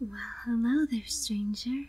Well, hello there, stranger.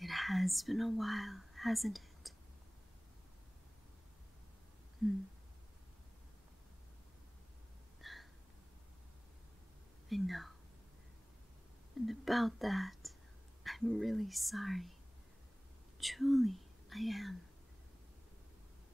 It has been a while, hasn't it? Hmm. I know. And about that, I'm really sorry. Truly, I am.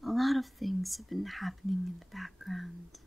A lot of things have been happening in the background,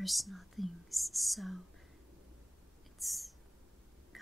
personal things, so it's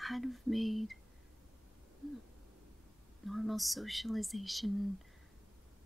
kind of made hmm, normal socialization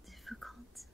difficult.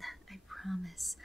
I promise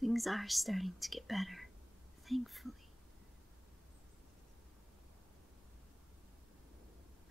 things are starting to get better, thankfully.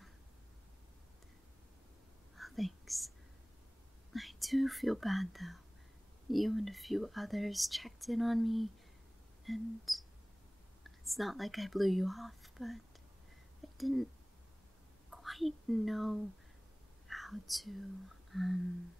Thanks. I do feel bad though. You and a few others checked in on me, and it's not like I blew you off, but I didn't quite know how to, um,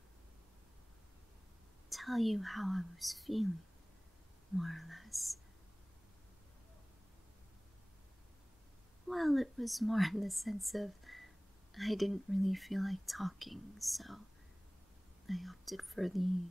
tell you how I was feeling, more or less. Well, it was more in the sense of I didn't really feel like talking, so I opted for the,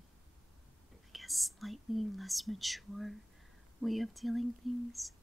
Slightly less mature way of dealing things.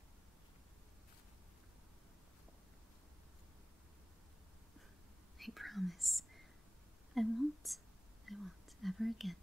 I promise. I won't. I won't ever again.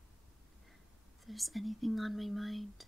If there's anything on my mind,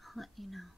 I'll let you know.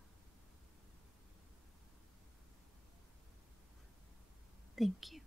Thank you.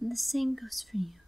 And the same goes for you.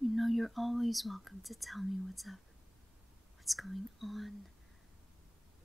You know you're always welcome to tell me what's up, what's going on,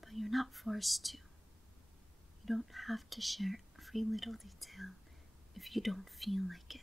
but you're not forced to. You don't have to share every little detail if you don't feel like it.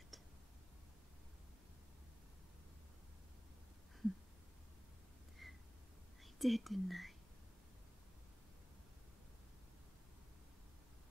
I did, didn't I?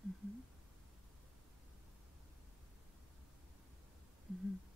Mm-hmm. Mm-hmm.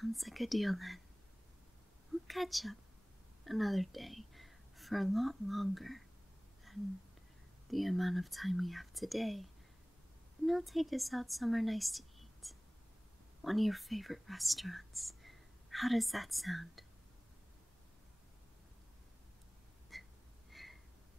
Sounds like a deal then. We'll catch up another day for a lot longer than the amount of time we have today. And I'll take us out somewhere nice to eat. One of your favorite restaurants. How does that sound?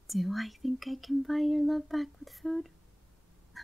Do I think I can buy your love back with food?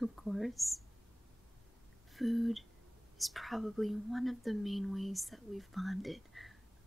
Of course. Food is probably one of the main ways that we've bonded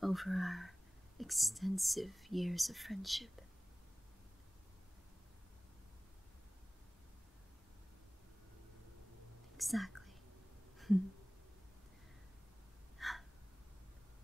over our extensive years of friendship. Exactly.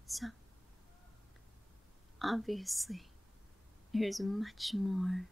so, obviously, there's much more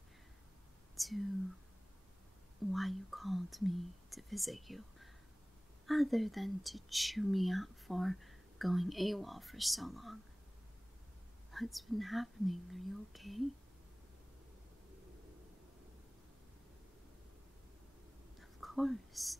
to why you called me to visit you, other than to chew me out for going AWOL for so long. What's been happening? Are you okay? Of course.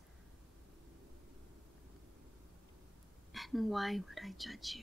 And why would I judge you?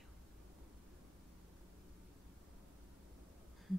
Hmm.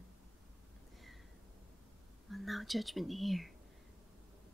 Well, no judgment here.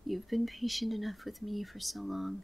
You've been patient enough with me for so long.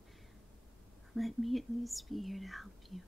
Let me at least be here to help you.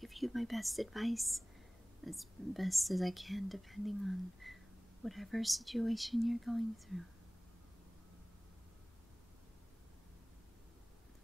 Give you my best advice, as best as I can, depending on whatever situation you're going through.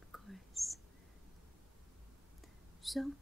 Of course. So,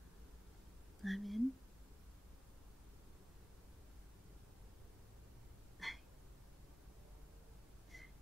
I'm in.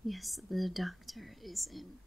Yes, the doctor is in.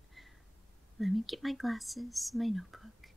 Let me get my glasses, my notebook.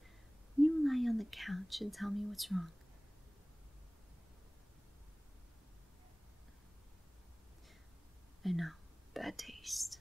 You lie on the couch and tell me what's wrong. I know, bad taste.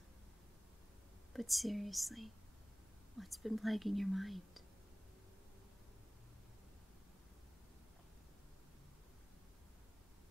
But seriously, what's been plaguing your mind?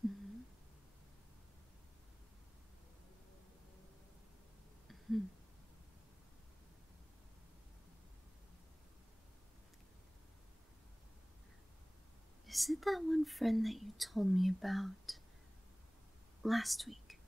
Mm-hmm. Mm-hmm. Is it that one friend that you told me about last week?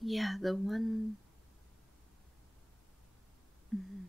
Yeah, the one. Mhm.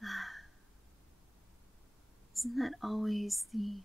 Isn't that always the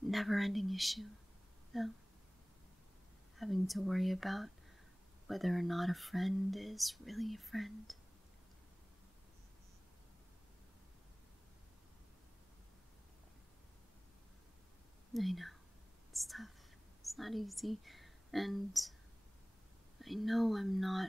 never ending issue, though? Having to worry about whether or not a friend is really a friend. I know, it's tough, it's not easy, and I know I'm not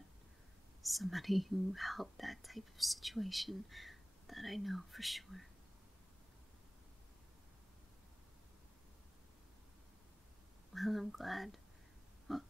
somebody who helped that type of situation, that I know for sure. Well, I'm glad. Well,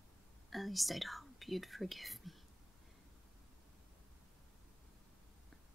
at least I'd hope you'd forgive me.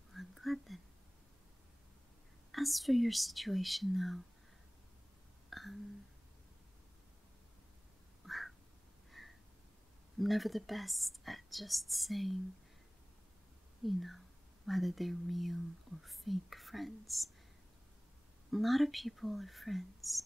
Well, I'm glad then. As for your situation, though, um, I'm never the best at just saying, you know, whether they're real or fake friends. A lot of people are friends.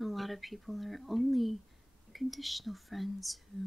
A lot of people are only conditional friends who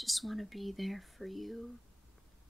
just want to be there for you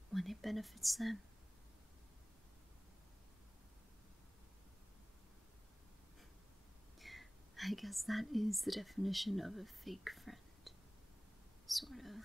when it benefits them. I guess that is the definition of a fake friend. Sort of.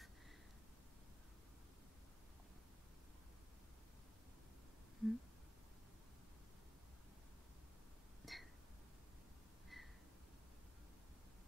Hmm?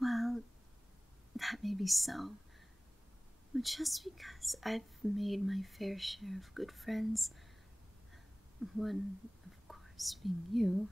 Well, that may be so. Just because I've made my fair share of good friends, one, of course, being you,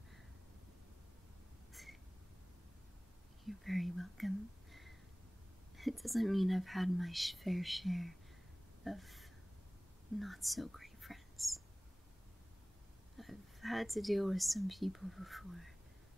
you're very welcome. It doesn't mean I've had my fair share of not so great friends. I've had to deal with some people before,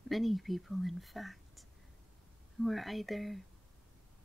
many people, in fact, who are either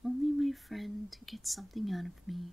only my friend to get something out of me,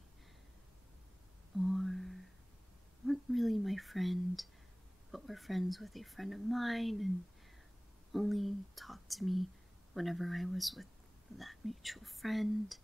or weren't really my friend, but were friends with a friend of mine and only talked to me whenever I was with that mutual friend.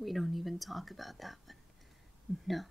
We don't even talk about that one. No.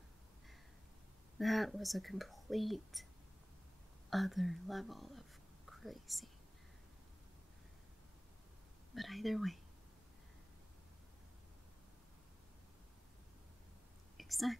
That was a complete other level of crazy. But either way, exactly.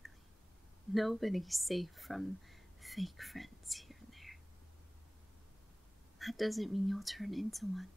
Nobody's safe from fake friends here and there. That doesn't mean you'll turn into one.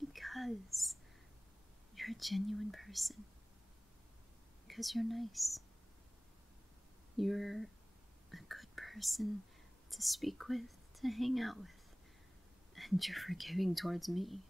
because you're a genuine person. Because you're nice. You're person to speak with, to hang out with, and you're forgiving towards me.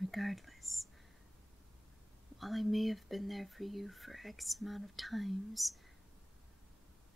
Regardless, while I may have been there for you for X amount of times,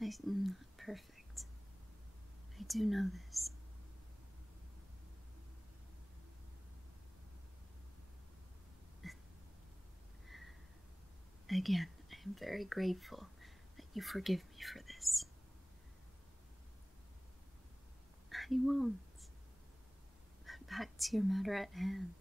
I'm not perfect. I do know this. Again, I am very grateful that you forgive me for this. I won't. But back to your matter at hand.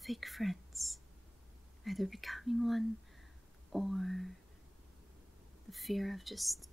Fake friends. Either becoming one or the fear of just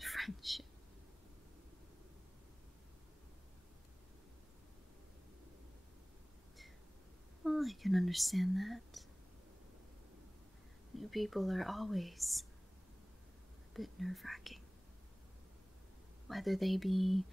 friendship. Well, I can understand that. New people are always a bit nerve wracking. Whether they be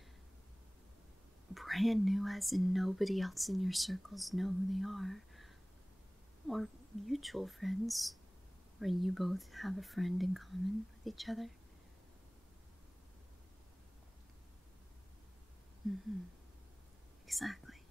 brand new, as in nobody else in your circles know who they are, or mutual friends, where you both have a friend in common with each other. Mm-hmm. Exactly.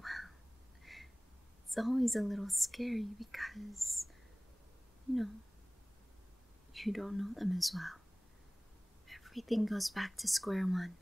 Well, it's always a little scary because, you know, you don't know them as well. Everything goes back to square one,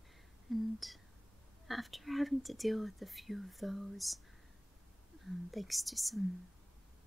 and after having to deal with a few of those, um, thanks to some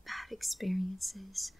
bad experiences,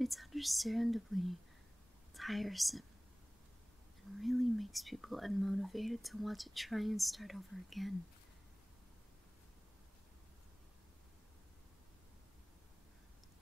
it's understandably tiresome and really makes people unmotivated to want to try and start over again.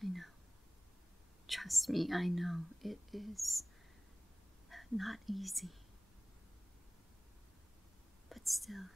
I know. Trust me, I know. It is not easy. But still,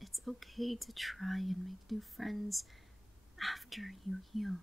it's okay to try and make new friends after you heal.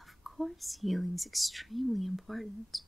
Of course, healing is extremely important.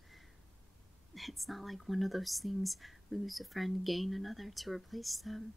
It's not like one of those things lose a friend, gain another to replace them.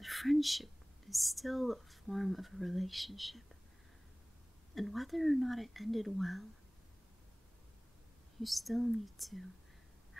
A friendship is still a form of a relationship. And whether or not it ended well, you still need to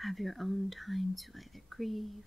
have your own time to either grieve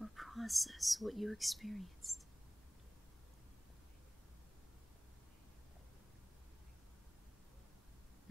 or process what you experienced.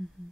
Mm-hmm.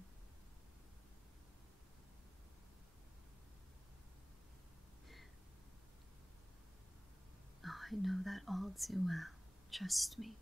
I know that all too well. Trust me.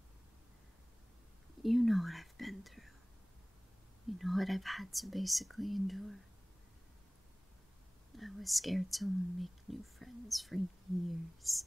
You know what I've been through. You know what I've had to basically endure. I was scared to make new friends for years.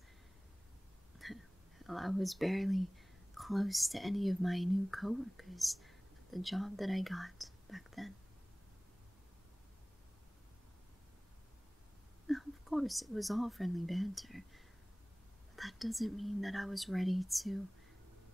I was barely close to any of my new coworkers at the job that I got back then. Of course, it was all friendly banter, that doesn't mean that I was ready to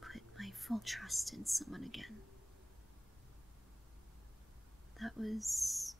put my full trust in someone again. That was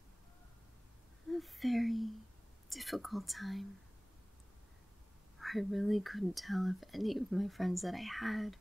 a very difficult time. I really couldn't tell if any of my friends that I had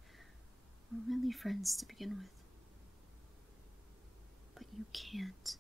were really friends to begin with. But you can't,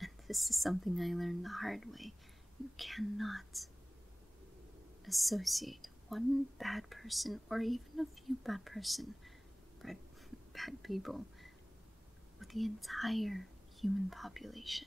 and this is something I learned the hard way, you cannot associate one bad person or even a few bad person, bad, bad people, with the entire human population.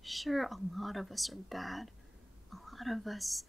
Sure, a lot of us are bad. A lot of us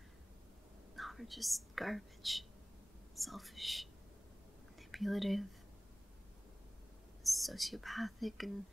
are just garbage, selfish, manipulative, sociopathic, and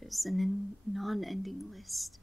there's an non ending list.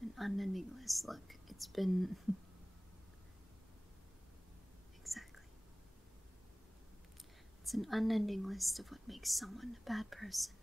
An unending list. Look, it's been. exactly. It's an unending list of what makes someone a bad person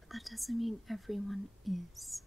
But that doesn't mean everyone is.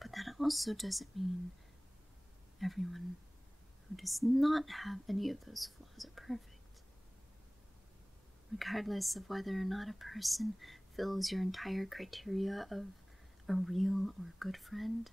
But that also doesn't mean everyone who does not have any of those flaws are perfect. Regardless of whether or not a person fills your entire criteria of a real or good friend,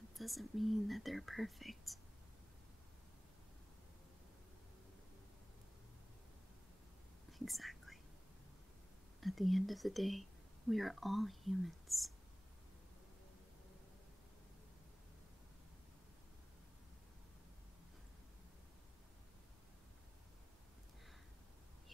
that doesn't mean that they're perfect. Exactly. At the end of the day, we are all humans.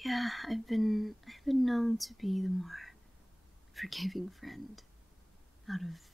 Yeah, I've been I've been known to be the more forgiving friend out of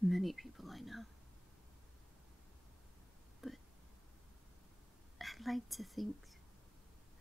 many people I know. But I'd like to think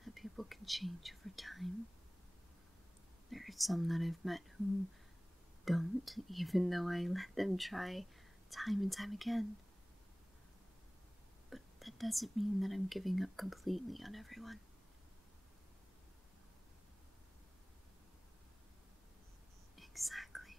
that people can change over time. There are some that I've met who don't, even though I let them try time and time again. But that doesn't mean that I'm giving up completely on everyone. Exactly.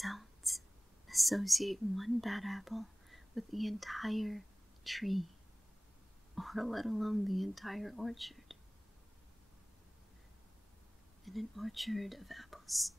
Don't associate one bad apple with the entire tree, or let alone the entire orchard in an orchard of apples.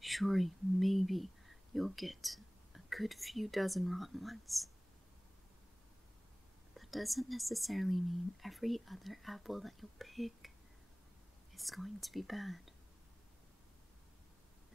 Sure, maybe you'll get a good few dozen rotten ones. That doesn't necessarily mean every other apple that you'll pick is going to be bad.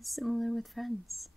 Similar with friends.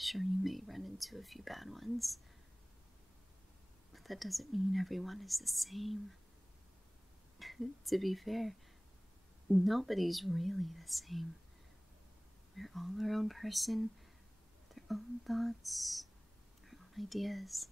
Sure, you may run into a few bad ones, but that doesn't mean everyone is the same. to be fair, nobody's really the same. We're all our own person with our own thoughts, our own ideas.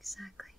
Exactly.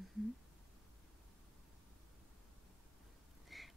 Mm-hmm.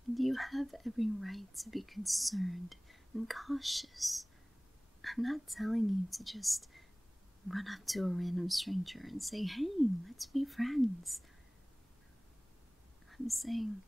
And you have every right to be concerned and cautious. I'm not telling you to just run up to a random stranger and say, hey, let's be friends. I'm saying,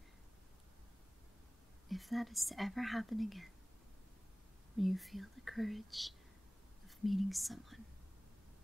if that is to ever happen again, when you feel the courage of meeting someone,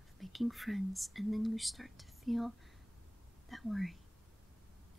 of making friends, and then you start to feel that worry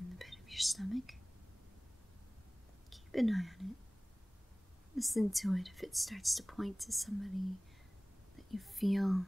in the pit of your stomach, an eye on it. Listen to it if it starts to point to somebody that you feel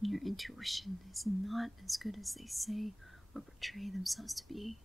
your intuition is not as good as they say or portray themselves to be.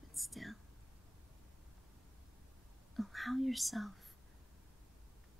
But still, allow yourself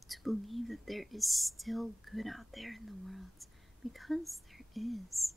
to believe that there is still good out there in the world because there is.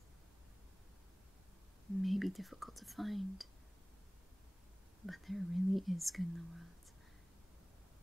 It may be difficult to find, but there really is good in the world.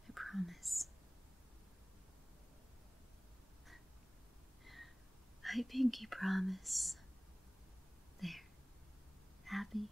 I promise. I pinky promise. There. Happy?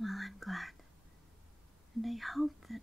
well, I'm glad. And I hope that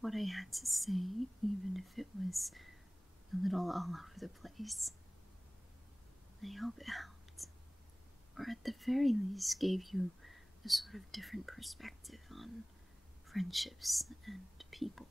what I had to say, even if it was a little all over the place, I hope it helped. Or at the very least gave you a sort of different perspective on friendships and people.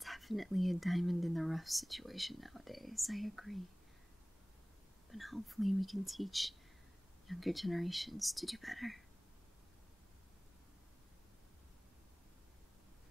Definitely a diamond in the rough situation nowadays, I agree. But hopefully, we can teach younger generations to do better.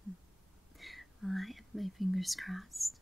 Hmm. Well, I have my fingers crossed.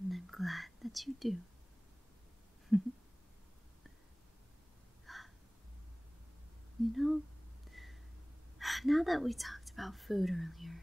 And I'm glad that you do. you know, now that we talked about food earlier,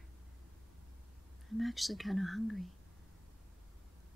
I'm actually kind of hungry.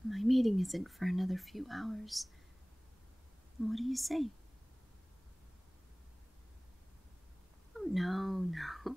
My meeting isn't for another few hours. What do you say? Oh, no, no.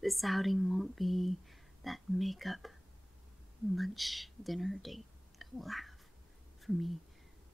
This outing won't be that makeup lunch dinner date that we'll have for me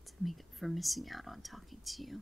to make up for missing out on talking to you.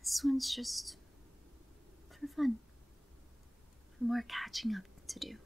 This one's just for fun, for more catching up to do.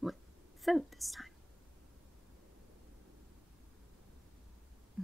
With food this time.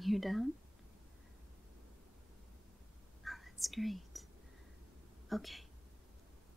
You're down? Oh, that's great. Okay,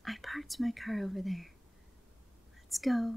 I parked my car over there. Let's go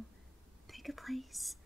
pick a place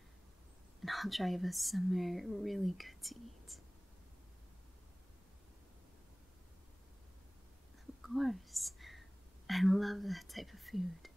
and I'll drive us somewhere really good to eat. Of course, I love that type of food.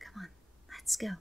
Come on, let's go.